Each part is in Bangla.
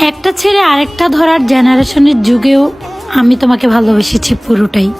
একটা ছেড়ে আরেকটা ধরার জেনারেশনের যুগেও আমি তোমাকে ভালোবেসেছি পুরোটাই।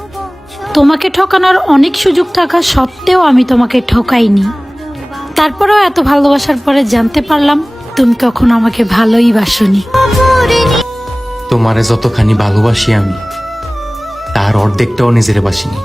তোমাকে ঠকানোর অনেক সুযোগ থাকা সত্ত্বেও আমি তোমাকে ঠকাইনি। তারপরেও এত ভালোবাসার পরে জানতে পারলাম তুমি কখনো আমাকে ভালোই বাসনি। তোমারে যতখানি ভালোবাসি আমি তার অর্ধেকটাও নিজেরে বাসিনি।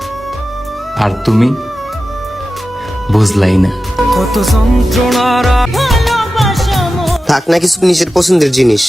আর তুমি বুঝলাই না। থাক না কিছু নিজের পছন্দের জিনিস।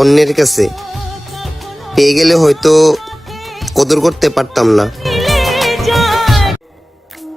অন্যের কাছে পেয়ে গেলে হয়তো কদর করতে পারতাম না।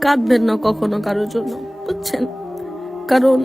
কাঁদবেন না কখনো কারোর জন্য বুঝছেন? কারণ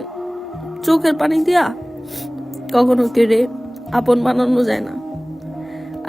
চোখের পানি দিয়া কখনো কেড়ে আপন বানানো যায় না।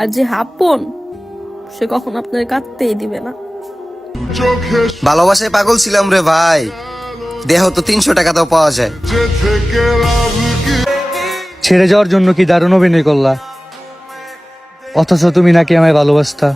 আর যে আপন সে কখনো আপনার কাঁদতেই দিবে না। ভালোবাসায় পাগল ছিলাম রে ভাই। দেহ তো তিনশো টাকা তো পাওয়া যায়। ছেড়ে যাওয়ার জন্য কি দারুণ অভিনয় করলা? অথচ তুমি নাকি আমায় ভালোবাসতা।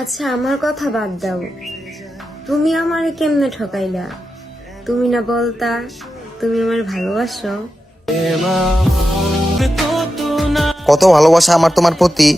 আচ্ছা আমার কথা বাদ দাও। তুমি আমারে কেমনে ঠকাইলা? তুমি না বলতা তুমি আমার ভালোবাসো। কত ভালোবাসা আমার তোমার প্রতি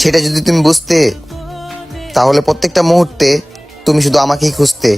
সেটা যদি তুমি বুঝতে তাহলে প্রত্যেকটা মুহূর্তে তুমি শুধু আমাকেই খুঁজতে।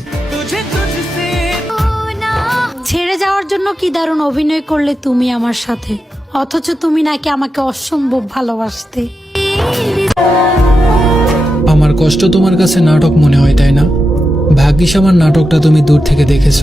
জন্য কি দারুণ অভিনয় করলে তুমি আমার সাথে? অথচ তুমি নাকি আমাকে অসম্ভব ভালোবাসতে। আমার কষ্ট তোমার কাছে নাটক মনে হয় তাই না? ভাগ্যিস আমার নাটকটা তুমি দূর থেকে দেখেছ।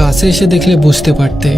কাছে এসে দেখলে বুঝতে পারতে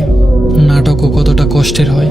নাটকও কতটা কষ্টের হয়।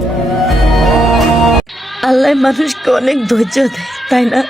আল্লাহ মানুষকে অনেক ধৈর্য দেয় তাই না?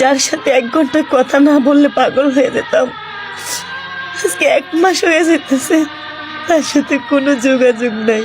যার সাথে এক ঘণ্টা কথা না বললে পাগল হয়ে যেতাম। আজকে এক মাস হয়ে যেতেছে। তার সাথে কোনো যোগাযোগ নাই।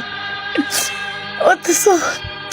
অথচ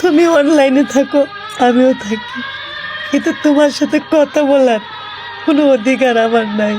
তুমি অনলাইনে থাকো, আমিও থাকি। কিন্তু তোমার সাথে কথা বলার কোনো অধিকার আমার নাই।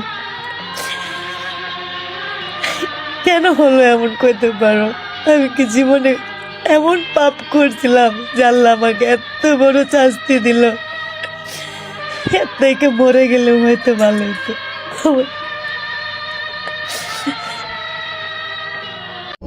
কেন হলো এমন করতে পারো? আমি কি জীবনে এমন পাপ করছিলাম আল্লাহ আমাকে এত বড় শাস্তি দিল? এর থেকে মরে গেলে হয়তো ভালো হতো।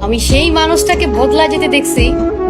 আমি সেই মানুষটাকে বদলা যেতে দেখছি,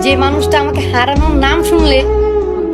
যে মানুষটা আমাকে হারানোর নাম শুনলে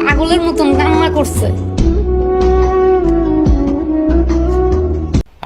পাগলের মতন কান্না করছে।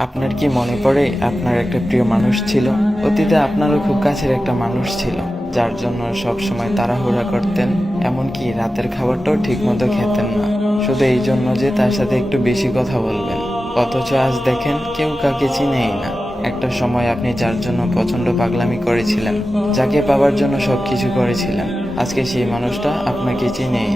আপনার কি মনে পড়ে, আপনার একটা প্রিয় মানুষ ছিল? অতীতে আপনারও খুব কাছের একটা মানুষ ছিল, যার জন্য সব সময় তাড়াহুড়া করতেন, এমনকি রাতের খাবারটাও ঠিকমতো খেতেন না। শুধু এই জন্য যে তার সাথে একটু বেশি কথা বলবেন। অথচ আজ দেখেন, কেউ কাকে চিনেই না। একটা সময় আপনি যার জন্য প্রচণ্ড পাগলামি করেছিলেন, যাকে পাওয়ার জন্য সবকিছু করেছিলেন, আজকে সেই মানুষটা আপনাকে চিনেই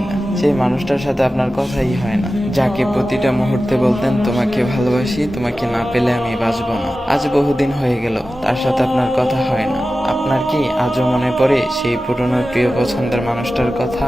না। সেই মানুষটার সাথে আপনার কথাই হয় না। যাকে প্রতিটা মুহূর্তে বলতেন, তোমাকে ভালোবাসি, তোমাকে না পেলে আমি বাঁচবো না। আজ বহুদিন হয়ে গেল, তার সাথে আপনার কথা হয় না। আপনার কি আজও মনে পড়ে সেই পুরনো প্রিয় পছন্দের মানুষটার কথা?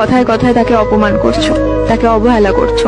কথায় কথায় তাকে অপমান করছ, তাকে অবহেলা করছ।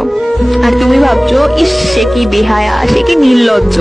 আর তুমি ভাবছ, ইস, সে কি বেহায়া, সে কি নির্লজ্জ।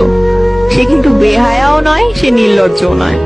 সে কিন্তু বেহায়াও নয়, সে নির্লজ্জও নয়।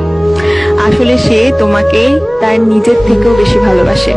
আসলে সে তোমাকে তার নিজের থেকেও বেশি ভালোবাসে।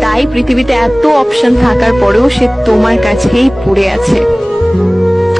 তাই পৃথিবীতে এত অপশন থাকার পরেও সে তোমার কাছেই পড়ে আছে।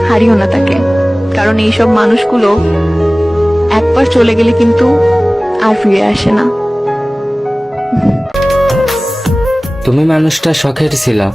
হারিও না তাকে। কারণ এইসব মানুষগুলো একবার চলে গেলে কিন্তু আর ফিরে আসে না। তুমি মানুষটা শখের ছিলা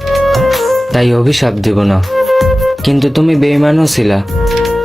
তাই অভিশাপ দেব না। কিন্তু তুমি বেইমানও ছিলা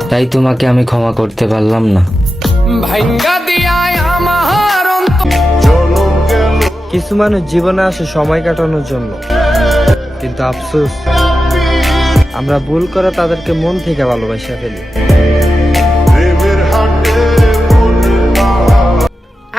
তাই তোমাকে আমি ক্ষমা করতে পারলাম না। কিছু মানুষ জীবনে আসে সময় কাটানোর জন্য। কিন্তু আফসোস আমরা ভুল করে তাদেরকে মন থেকে ভালোবাসা ফেলি।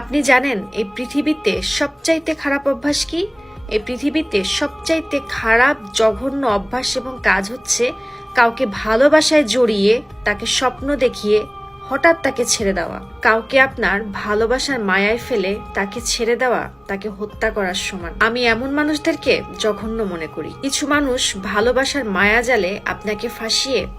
আপনি জানেন এই পৃথিবীতে সবচাইতে খারাপ অভ্যাস কি? এই পৃথিবীতে সবচাইতে খারাপ, জঘন্য অভ্যাস এবং কাজ হচ্ছে কাউকে ভালোবাসায় জড়িয়ে তাকে স্বপ্ন দেখিয়ে হঠাৎ তাকে ছেড়ে দেওয়া। কাউকে আপনার ভালোবাসার মায়ায় ফেলে তাকে ছেড়ে দেওয়া, তাকে হত্যা করার সমান। আমি এমন মানুষদেরকে জঘন্য মনে করি। কিছু মানুষ ভালোবাসার মায়া জালে আপনাকে ফাঁসিয়ে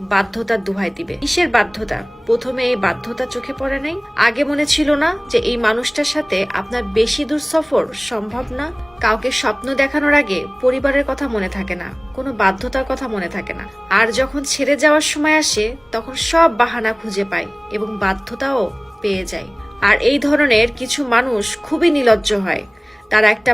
বাধ্যতার দুহাই দিবে। কিসের বাধ্যতা? প্রথমে এই বাধ্যতা চোখে পড়ে নাই। আগে মনে ছিল না যে এই মানুষটার সাথে আপনার বেশি দূর সফর সম্ভব না। কাউকে স্বপ্ন দেখানোর আগে পরিবারের কথা মনে থাকে না, কোনো বাধ্যতার কথা মনে থাকে না। আর যখন ছেড়ে যাওয়ার সময় আসে, তখন সব বাহানা খুঁজে পায় এবং বাধ্যতাও পেয়ে যায়। আর এই ধরনের কিছু মানুষ খুবই নিলজ্জ হয়। তারা একটা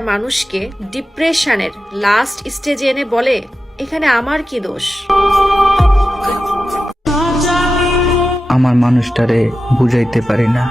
মানুষকে ডিপ্রেশনের লাস্ট স্টেজে এনে বলে, এখানে আমার কি দোষ? আমার মানুষটারে বুঝাইতে পারি না।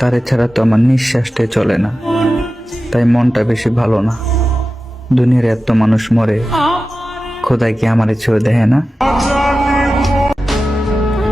তারে ছাড়া তো আমার নিঃশ্বাসটাই চলে না। তাই মনটা বেশি ভালো না। দুনিয়ার এত মানুষ মরে খোদাই কি আমারে ছেড়ে দেয় না?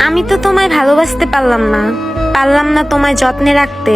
আমি তো তোমায় ভালোবাসতে পারলাম না। পারলাম না তোমায় যত্নে রাখতে।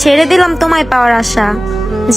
ছেড়ে দিলাম তোমায় পাওয়ার আশা।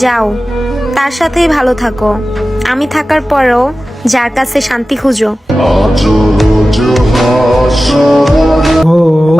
যাও তার সাথেই ভালো থাকো। আমি থাকার পরেও যার কাছে শান্তি খুঁজো।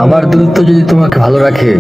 আমার দূরত্ব যদি তোমাকে ভালো রাখে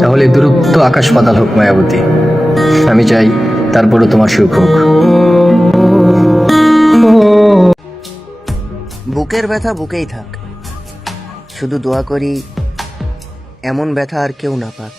তাহলে দূরত্ব আকাশ পাতাল হোক মায়াবতী। আমি চাই তারপরও তোমার সুখ হোক। বুকের ব্যথা বুকেই থাক। শুধু দোয়া করি এমন ব্যথা আর কেউ না পাক।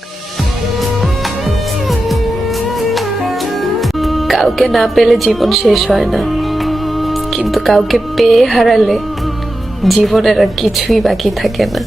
কাউকে না পেলে জীবন শেষ হয় না। কিন্তু কাউকে পেয়ে হারালে জীবনের আর কিছুই বাকি থাকে না।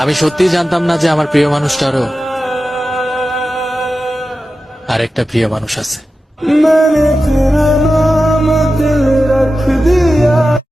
আমি সত্যিই জানতাম না যে আমার প্রিয় মানুষটারও আরেকটা প্রিয় মানুষ আছে।